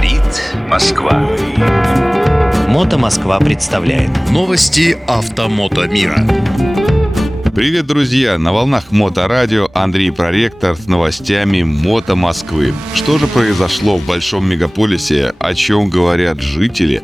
Говорит Москва. Мото Москва представляет Новости автомото мира. Привет, друзья! На волнах Моторадио Андрей Проректор с новостями Мото Москвы. Что же произошло в большом мегаполисе, о чем говорят жители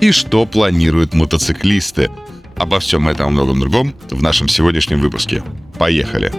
и что планируют мотоциклисты? Обо всем этом и многом другом в нашем сегодняшнем выпуске. Поехали!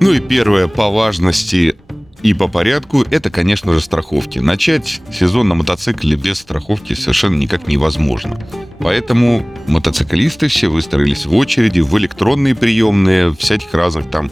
Ну и первое по важности и по порядку это, конечно же, страховки. Начать сезон на мотоцикле без страховки совершенно никак невозможно. Поэтому мотоциклисты все выстроились в очереди, в электронные приемные, всяких разных там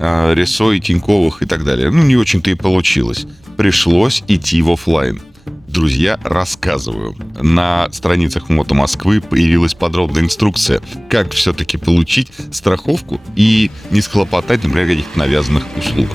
э, Ресой, Тиньковых и так далее. Ну, не очень-то и получилось. Пришлось идти в офлайн. Друзья, рассказываю. На страницах Мото Москвы появилась подробная инструкция, как все-таки получить страховку и не схлопотать, например, каких-то навязанных услуг.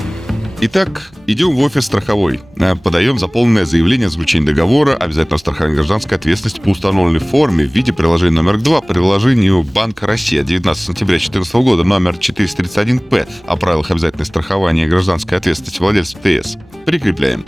Итак, идем в офис страховой. Э, подаем заполненное заявление о заключении договора обязательного страхования гражданской ответственности по установленной форме в виде приложения номер 2 приложению Банка России 19 сентября 2014 года номер 431-П о правилах обязательного страхования гражданской ответственности владельцев ТС. Прикрепляем.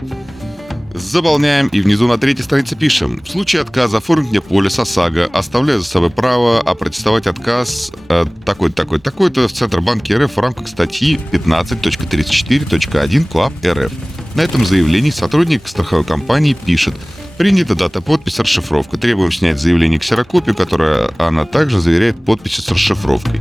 Заполняем и внизу на третьей странице пишем. В случае отказа оформить полис ОСАГО, оставляя за собой право опротестовать отказ э, такой-то, такой-то, такой-то в Центробанке РФ в рамках статьи 15.34.1 КОАП РФ. На этом заявлении сотрудник страховой компании пишет Принята дата, подпись, расшифровка. Требуем снять заявление ксерокопию, которая она также заверяет подписью с расшифровкой.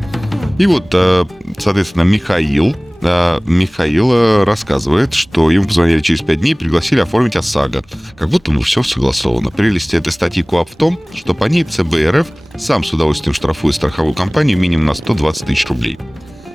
И вот, э, соответственно, Михаил Михаил рассказывает, что ему позвонили через пять дней и пригласили оформить ОСАГО. Как будто ну, все согласовано. Прелесть этой статьи КОАП в том, что по ней ЦБРФ сам с удовольствием штрафует страховую компанию минимум на 120 тысяч рублей.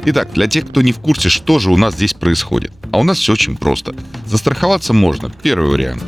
Итак, для тех, кто не в курсе, что же у нас здесь происходит. А у нас все очень просто. Застраховаться можно. Первый вариант.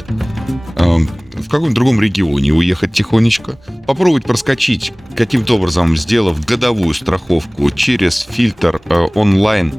Эм, в каком-нибудь другом регионе уехать тихонечко. Попробовать проскочить каким-то образом, сделав годовую страховку через фильтр э, онлайн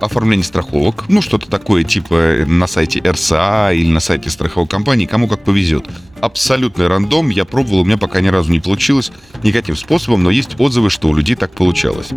оформление страховок, ну, что-то такое, типа на сайте РСА или на сайте страховой компании, кому как повезет. Абсолютный рандом, я пробовал, у меня пока ни разу не получилось никаким способом, но есть отзывы, что у людей так получалось.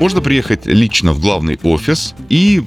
Можно приехать лично в главный офис и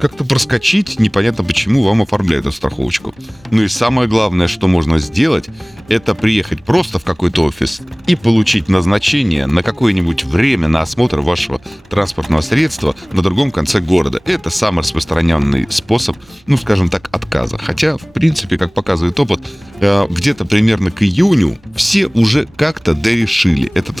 как-то проскочить, непонятно почему вам оформляют эту страховочку. Ну и самое главное, что можно сделать, это приехать просто в какой-то офис и получить назначение на какое-нибудь время на осмотр вашего транспортного средства на другом конце города. Это самый распространенный способ, ну, скажем так, отказа. Хотя, в принципе, как показывает опыт, э, где-то примерно к июню все уже как-то дорешили этот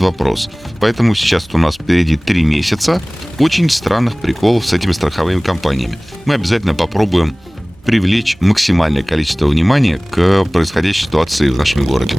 вопрос. Поэтому сейчас у нас впереди три месяца очень странных приколов с этими страховыми компаниями вами. Мы обязательно попробуем привлечь максимальное количество внимания к происходящей ситуации в нашем городе.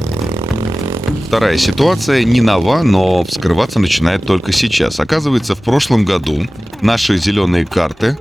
Вторая ситуация не нова, но вскрываться начинает только сейчас. Оказывается, в прошлом году наши зеленые карты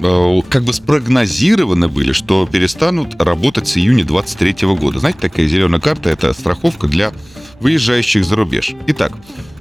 э, как бы спрогнозированы были, что перестанут работать с июня 23 года. Знаете, такая зеленая карта – это страховка для выезжающих за рубеж. Итак,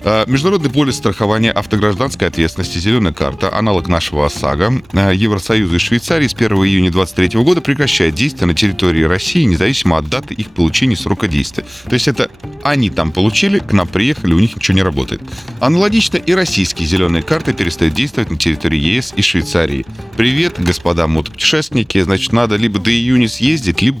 Международный полис страхования автогражданской ответственности «Зеленая карта», аналог нашего ОСАГО, э, Евросоюза и Швейцарии с 1 июня 2023 года прекращает действие на территории России, независимо от даты их получения срока действия. То есть это они там получили, к нам приехали, у них ничего не работает. Аналогично и российские зеленые карты перестают действовать на территории ЕС и Швейцарии. Привет, господа мотопутешественники. Значит, надо либо до июня съездить, либо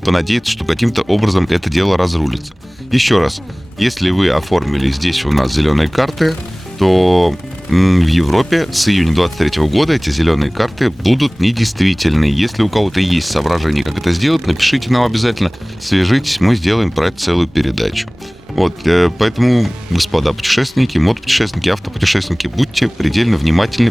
понадеяться, что каким-то образом это дело разрулится. Еще раз, если вы оформили здесь у нас зеленые карты, то в Европе с июня 23 года эти зеленые карты будут недействительны. Если у кого-то есть соображение, как это сделать, напишите нам обязательно, свяжитесь, мы сделаем про это целую передачу. Вот, э, поэтому, господа путешественники, мотопутешественники, автопутешественники, будьте предельно внимательны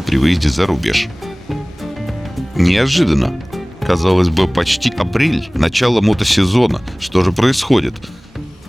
при выезде за рубеж. Неожиданно. Казалось бы, почти апрель, начало мотосезона. Что же происходит?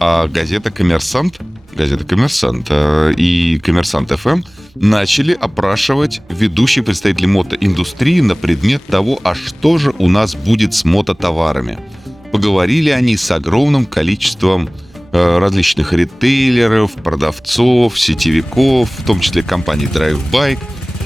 А газета «Коммерсант», газета «Коммерсант» э, и «Коммерсант ФМ» начали опрашивать ведущие представители мотоиндустрии на предмет того, а что же у нас будет с мототоварами. Поговорили они с огромным количеством э, различных ритейлеров, продавцов, сетевиков, в том числе компании Drive Bike.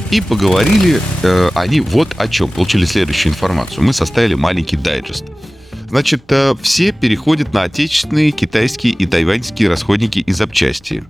И поговорили э, они вот о чем. Получили следующую информацию. Мы составили маленький дайджест. Значит, э, все переходят на отечественные, китайские и тайваньские расходники и запчасти.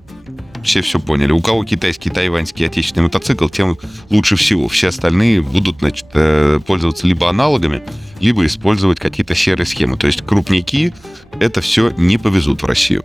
все все поняли. У кого китайский, тайваньский, отечественный мотоцикл, тем лучше всего. Все остальные будут, значит, э, пользоваться либо аналогами, либо использовать какие-то серые схемы. То есть крупники это все не повезут в Россию.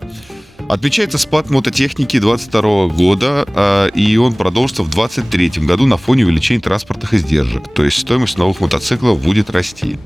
Отмечается спад мототехники 22 года, а, и он продолжится в 2023 году на фоне увеличения транспортных издержек. То есть стоимость новых мотоциклов будет расти.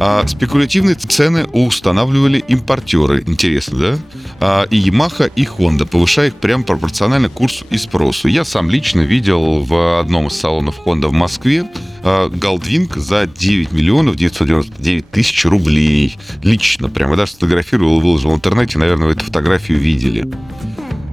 А спекулятивные цены устанавливали импортеры. Интересно, да? А, и Yamaha, и Honda, повышая их прямо пропорционально курсу и спросу. Я сам лично видел в одном из салонов Honda в Москве Галдвинг за 9 миллионов 999 тысяч рублей. Лично прямо. Даже сфотографировал и выложил в интернете. Наверное, вы эту фотографию видели.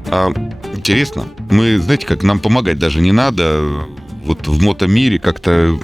А, интересно. Мы, знаете, как нам помогать даже не надо. Вот в мотомире как-то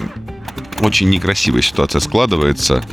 очень некрасивая ситуация складывается.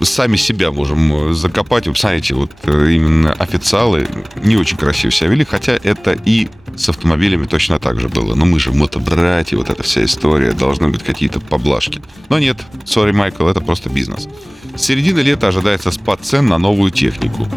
Сами себя можем закопать. Вы знаете, вот э, именно официалы не очень красиво себя вели, хотя это и с автомобилями точно так же было. Но мы же мотобратья, вот эта вся история, должны быть какие-то поблажки. Но нет, сори, Майкл, это просто бизнес. С середины лета ожидается спад цен на новую технику.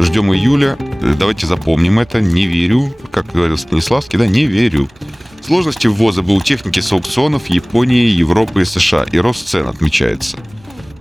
Ждем июля. Давайте запомним это. Не верю. Как говорил Станиславский, да, не верю. Сложности ввоза БУ техники с аукционов Японии, Европы и США. И рост цен отмечается.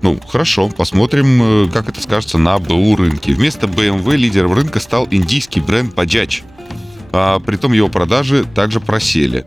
Ну, хорошо, посмотрим, э, как это скажется на БУ рынке. Вместо BMW лидером рынка стал индийский бренд Bajaj. А притом его продажи также просели.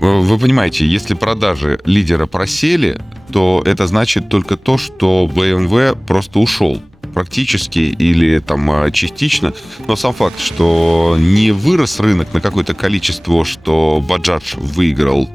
Э, вы понимаете, если продажи лидера просели, то это значит только то, что BMW просто ушел практически или там а, частично, но сам факт, что не вырос рынок на какое-то количество, что Bajaj выиграл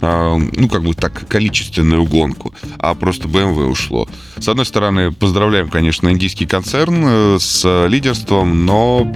ну, как бы так, количественную гонку, а просто BMW ушло. С одной стороны, поздравляем, конечно, индийский концерн э, с лидерством, но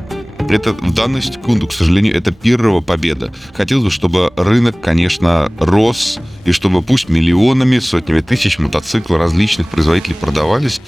это в данную секунду, к сожалению, это первая победа. Хотелось бы, чтобы рынок, конечно, рос, и чтобы пусть миллионами, сотнями тысяч мотоциклов различных производителей продавались,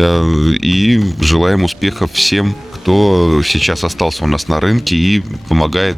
Э, и желаем успехов всем, кто сейчас остался у нас на рынке и помогает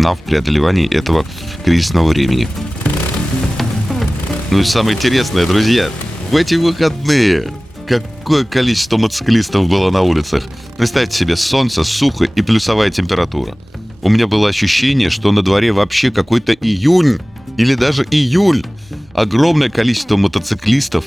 нам в преодолевании этого кризисного времени. Ну и самое интересное, друзья, в эти выходные какое количество мотоциклистов было на улицах. Представьте себе солнце, сухо и плюсовая температура. У меня было ощущение, что на дворе вообще какой-то июнь или даже июль. Огромное количество мотоциклистов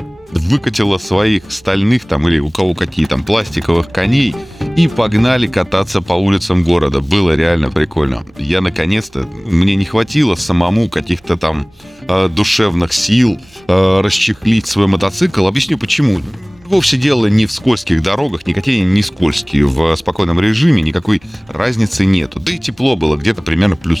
выкатила своих стальных там или у кого какие там пластиковых коней и погнали кататься по улицам города. Было реально прикольно. Я наконец-то, мне не хватило самому каких-то там э, душевных сил э, расчехлить свой мотоцикл. Объясню почему. Вовсе дело не в скользких дорогах, никакие не скользкие. В спокойном режиме никакой разницы нету. Да и тепло было где-то примерно плюс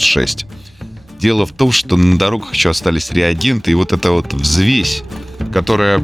6. Дело в том, что на дорогах еще остались реагенты, и вот эта вот взвесь которая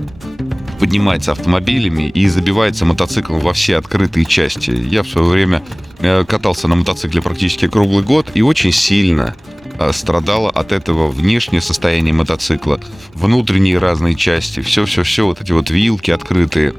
поднимается автомобилями и забивается мотоциклом во все открытые части. Я в свое время э, катался на мотоцикле практически круглый год и очень сильно э, страдало от этого внешнее состояние мотоцикла, внутренние разные части, все-все-все, вот эти вот вилки открытые.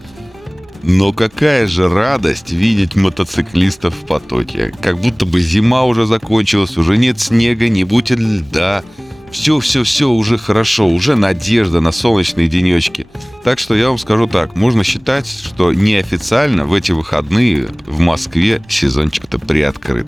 Но какая же радость видеть мотоциклистов в потоке. Как будто бы зима уже закончилась, уже нет снега, не будет льда все-все-все уже хорошо, уже надежда на солнечные денечки. Так что я вам скажу так, можно считать, что неофициально в эти выходные в Москве сезончик-то приоткрыт.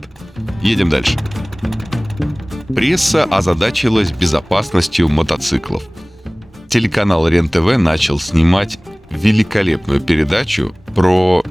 Едем дальше. Пресса озадачилась безопасностью мотоциклов. Телеканал РЕН-ТВ начал снимать великолепную передачу про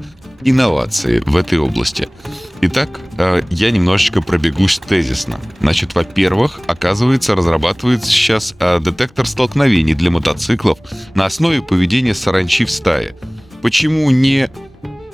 инновации в этой области – Итак, э, я немножечко пробегусь тезисно. Значит, во-первых, оказывается, разрабатывается сейчас э, детектор столкновений для мотоциклов на основе поведения саранчи в стае. Почему не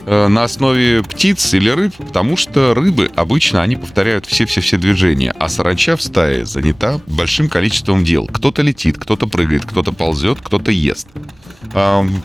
на основе птиц или рыб? Потому что рыбы обычно они повторяют все-все-все движения, а саранча в стае занята большим количеством дел. Кто-то летит, кто-то прыгает, кто-то ползет, кто-то ест.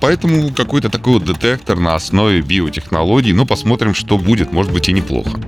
Поэтому какой-то такой вот детектор на основе биотехнологий. Ну, посмотрим, что будет. Может быть и неплохо.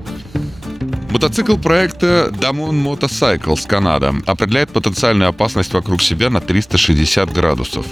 Мотоцикл проекта Damon Motorcycles Канада определяет потенциальную опасность вокруг себя на 360 градусов.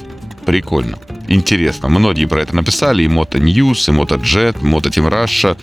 Прикольно. Интересно. Многие про это написали. И Moto News, и Moto Jet, Moto Team Russia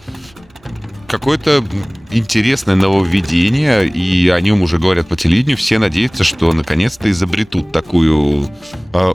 какое-то интересное нововведение, и о нем уже говорят по телевидению. Все надеются, что наконец-то изобретут такую э,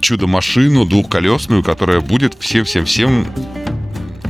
чудо-машину двухколесную, которая будет всем-всем-всем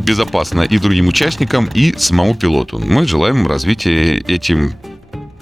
безопасно и другим участникам, и самому пилоту. Мы желаем развития этим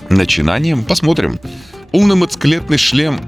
начинанием. Посмотрим. Умный мотоциклетный шлем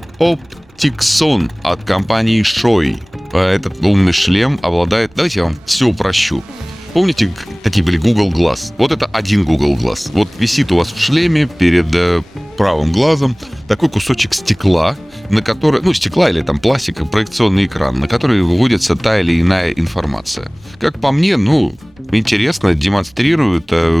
Optixon от компании Shoei. Этот умный шлем обладает... Давайте я вам все упрощу. Помните, такие были Google Glass? Вот это один Google Glass. Вот висит у вас в шлеме перед э, правым глазом такой кусочек стекла, на который, ну, стекла или там пластика, проекционный экран, на который выводится та или иная информация. Как по мне, ну, интересно, демонстрирует э,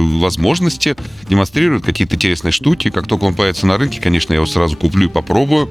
возможности, демонстрирует какие-то интересные штуки. Как только он появится на рынке, конечно, я его сразу куплю и попробую.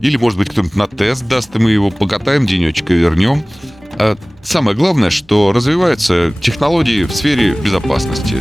Или, может быть, кто-нибудь на тест даст, и мы его покатаем денечек и вернем. А самое главное, что развиваются технологии в сфере безопасности.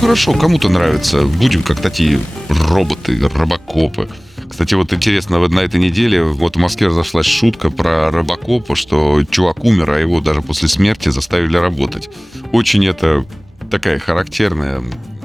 Хорошо, кому-то нравится. Будем как такие роботы, робокопы. Кстати, вот интересно, вот на этой неделе вот в Москве разошлась шутка про робокопа, что чувак умер, а его даже после смерти заставили работать. Очень это такая характерная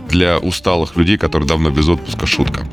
для усталых людей, которые давно без отпуска шутка.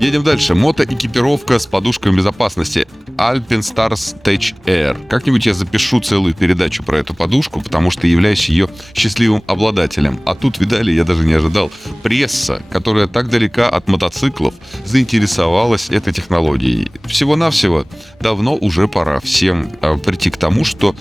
Едем дальше. Мотоэкипировка с подушками безопасности. Alpenstars Tech Air. Как-нибудь я запишу целую передачу про эту подушку, потому что являюсь ее счастливым обладателем. А тут, видали, я даже не ожидал. Пресса, которая так далека от мотоциклов, заинтересовалась этой технологией. Всего-навсего давно уже пора всем а, прийти к тому, что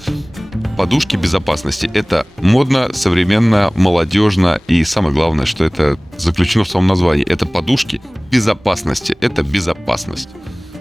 подушки безопасности. Это модно, современно, молодежно и самое главное, что это заключено в своем названии. Это подушки безопасности. Это безопасность.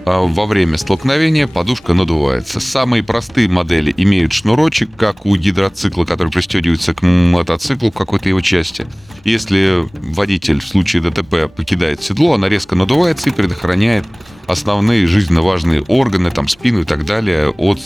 А во время столкновения подушка надувается. Самые простые модели имеют шнурочек, как у гидроцикла, который пристегивается к мотоциклу в какой-то его части. Если водитель в случае ДТП покидает седло, она резко надувается и предохраняет основные жизненно важные органы, там спину и так далее от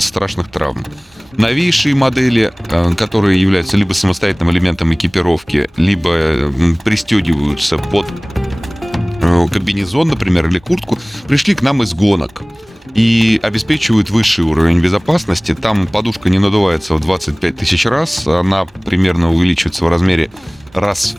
страшных травм. Новейшие модели, э, которые являются либо самостоятельным элементом экипировки, либо пристегиваются под комбинезон, например, или куртку, пришли к нам из гонок и обеспечивают высший уровень безопасности. Там подушка не надувается в 25 тысяч раз, она примерно увеличивается в размере раз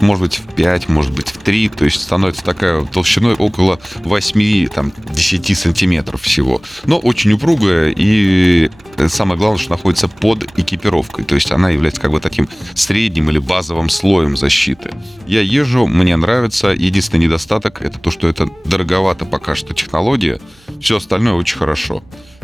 может быть, в 5, может быть, в 3, то есть становится такая толщиной около 8, там, 10 сантиметров всего. Но очень упругая и самое главное, что находится под экипировкой, то есть она является как бы таким средним или базовым слоем защиты. Я езжу, мне нравится, единственный недостаток это то, что это дороговато пока что технология, все остальное очень хорошо.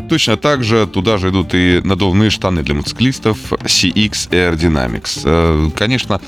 Точно так же туда же идут и надувные штаны для мотоциклистов CX Aerodynamics. Э, конечно,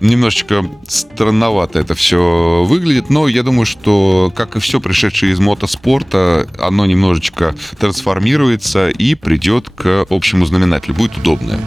немножечко странновато это все выглядит, но я думаю, что, как и все пришедшее из мотоспорта, оно немножечко трансформируется и придет к общему знаменателю, будет удобное.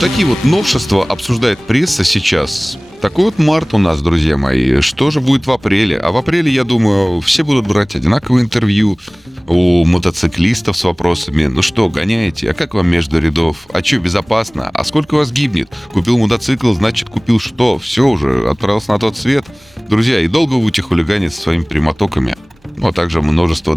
Такие вот новшества обсуждает пресса сейчас. Такой вот март у нас, друзья мои. Что же будет в апреле? А в апреле, я думаю, все будут брать одинаковые интервью у мотоциклистов с вопросами. Ну что, гоняете? А как вам между рядов? А что, безопасно? А сколько вас гибнет? Купил мотоцикл, значит, купил что? Все уже, отправился на тот свет. Друзья, и долго будете хулиганить со своими прямотоками? Ну, а также множество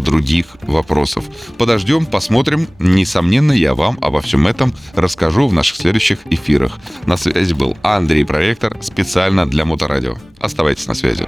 других вопросов. Подождем, посмотрим. Несомненно, я вам обо всем этом расскажу в наших следующих эфирах. На связи был Андрей Проектор специально для Моторадио. Оставайтесь на связи.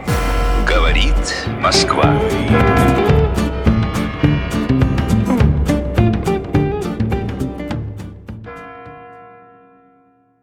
Говорит Москва.